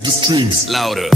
The streams louder.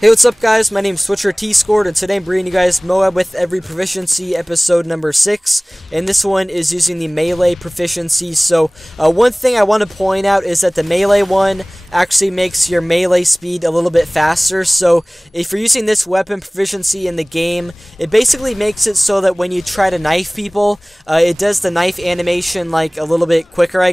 Hey, what's up, guys? My name's Switcher T Scored, and today I'm bringing you guys MOAB with Every Proficiency episode number 6. And this one is using the melee proficiency. So, uh, one thing I want to point out is that the melee one actually makes your melee speed a little bit faster. So, if you're using this weapon proficiency in the game, it basically makes it so that when you try to knife people, uh, it does the knife animation like a little bit quicker, I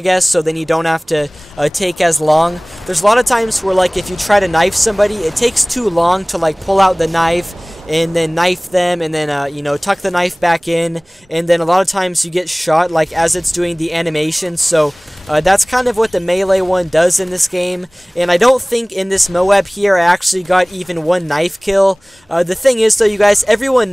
guess, so then you don't have to uh, take as long. There's a lot of times where, like, if you try to knife somebody, it takes too long long to like pull out the knife and then knife them and then uh, you know tuck the knife back in. And then a lot of times you get shot like as it's doing the animation. So uh, that's kind of what the melee one does in this game. And I don't think in this MOAB here I actually got even one knife kill. Uh, the thing is though you guys everyone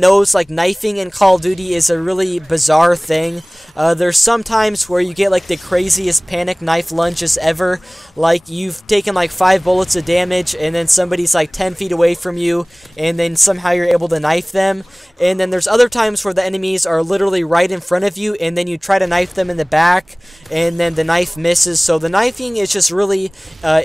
knows like knifing in Call of Duty is a really bizarre thing. Uh, there's some times where you get like the craziest panic knife lunges ever. Like you've taken like five bullets of damage and then somebody's like 10 feet away from you and then somehow you're able to knife them. And then there's other times where the enemies are literally right in front of you, and then you try to knife them in the back, and then the knife misses. So the knifing is just really uh,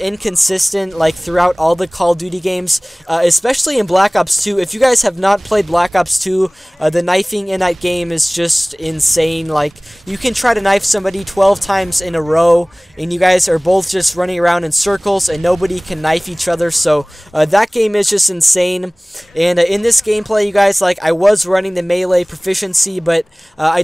inconsistent, like throughout all the Call of Duty games, uh, especially in Black Ops 2. If you guys have not played Black Ops 2, uh, the knifing in that game is just insane. Like you can try to knife somebody 12 times in a row, and you guys are both just running around in circles, and nobody can knife each other. So uh, that game is just insane. And uh, in this gameplay, you guys, like, I was running the melee proficiency, but uh, I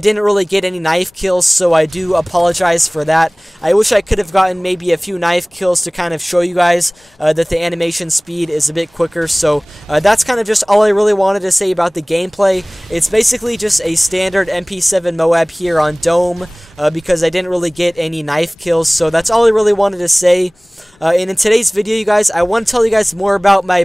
didn't really get any knife kills, so I do apologize for that. I wish I could have gotten maybe a few knife kills to kind of show you guys uh, that the animation speed is a bit quicker, so uh, that's kind of just all I really wanted to say about the gameplay. It's basically just a standard MP7 MOAB here on Dome, uh, because I didn't really get any knife kills, so that's all I really wanted to say. Uh, and in today's video, you guys, I want to tell you guys more about my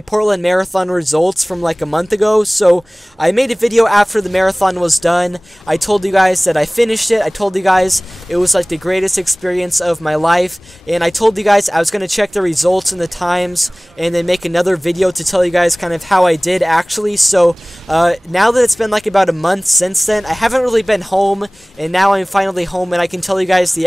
Portland Marathon results from like a month ago. So I made a video after the marathon was done. I told you guys that I finished it. I told you guys it was like the greatest experience of my life. And I told you guys I was going to check the results and the times and then make another video to tell you guys kind of how I did actually. So uh, now that it's been like about a month since then, I haven't really been home. And now I'm finally home and I can tell you guys the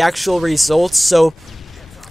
actual results. So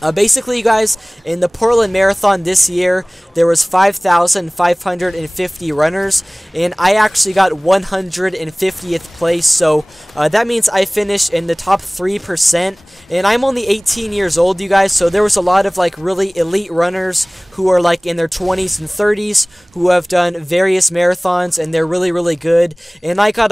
uh, basically, you guys, in the Portland Marathon this year, there was 5,550 runners, and I actually got 150th place, so uh, that means I finished in the top 3%, and I'm only 18 years old, you guys, so there was a lot of, like, really elite runners who are, like, in their 20s and 30s, who have done various marathons, and they're really, really good, and I got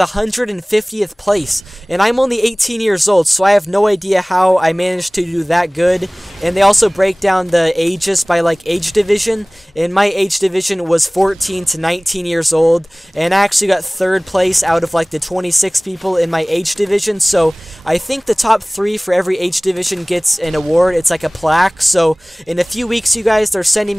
150th place, and I'm only 18 years old, so I have no idea how I managed to do that good, and they also break down the ages by like age division. And my age division was 14 to 19 years old. And I actually got third place out of like the 26 people in my age division. So I think the top three for every age division gets an award. It's like a plaque. So in a few weeks, you guys, they're sending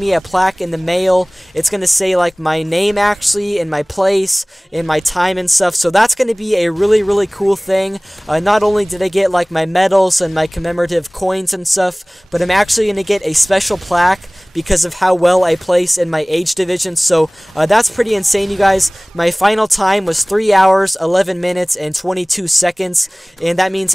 me a plaque in the mail. It's to say like my name actually and my place and my time and stuff. So that's to be a really, really cool thing. Uh, not only did I get like my medals and my commemorative coins and stuff, but I'm actually to get a special plaque because of how well I place in my age division. So uh, that's pretty insane, you guys. My final time was 3 hours, 11 minutes, and 22 seconds. And that means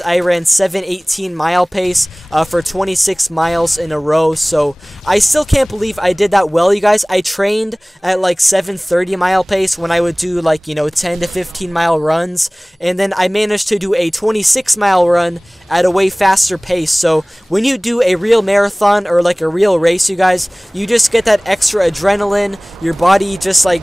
I ran 718 mile pace uh, for 26 miles in a row. So I still can't believe I did that well, you guys. I trained at like 730 mile pace when I would do like, you know, 10 to 15 mile runs. And then I managed to do a 26 mile run at a way faster pace. So when you do a real marathon or like a real race, you guys, you just get that extra adrenaline. Your body just like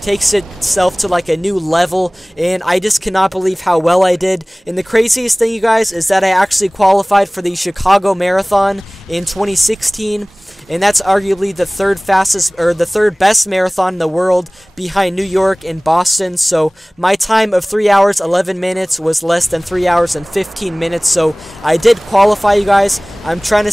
takes itself to like a new level. And I just cannot believe how well I did. And the craziest thing, you guys, is that I actually qualified for the Chicago Marathon in 2016 and that's arguably the third fastest or the third best marathon in the world behind New York and Boston. So my time of 3 hours 11 minutes was less than 3 hours and 15 minutes. So I did qualify you guys. I'm trying to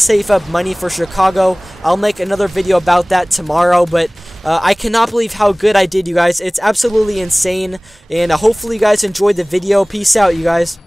save up money for Chicago. I'll make another video about that tomorrow, but uh, I cannot believe how good I did, you guys. It's absolutely insane, and uh, hopefully you guys enjoyed the video. Peace out, you guys.